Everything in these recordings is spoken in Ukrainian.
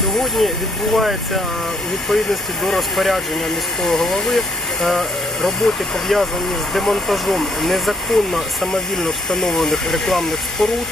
Сьогодні відбувається е, у відповідності до розпорядження міського голови е, роботи пов'язані з демонтажом незаконно самовільно встановлених рекламних споруд.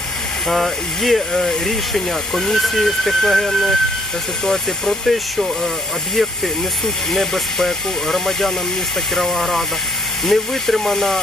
Е, Є рішення комісії з техногенної ситуації про те, що об'єкти несуть небезпеку громадянам міста Кіровограда. Не витримана е,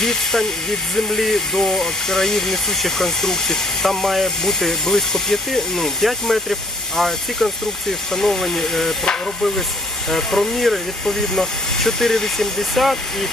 відстань від землі до країв несучих конструкцій. Там має бути близько 5, ну, 5 метрів, а ці конструкції встановлені, е, робились е, проміри відповідно 4,80 і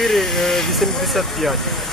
4,85.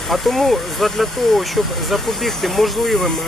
А тому для того, щоб запобігти можливим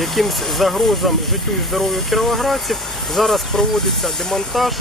якимсь загрозам життю і здоров'ю кіровоградців, зараз проводиться демонтаж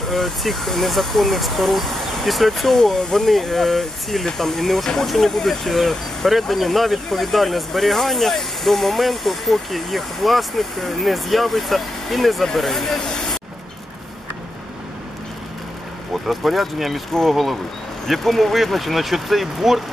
цих незаконних споруд. Після цього вони е, цілі там і неушкоджені будуть е, передані на відповідальне зберігання до моменту, поки їх власник е, не з'явиться і не забере. От розпорядження міського голови, в якому визначено, що цей борт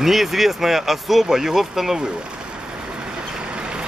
неізвісна особа його встановила.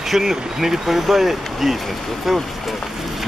Що не- відповідає дійсності. Оце от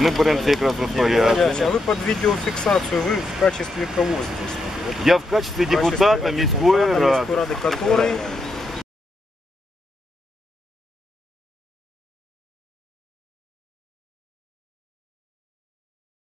ми беремося якраз розпорядження. А ви під відеофіксацію, ви в качестві кого здесь? Я в качестві депутата міської ради. міської ради,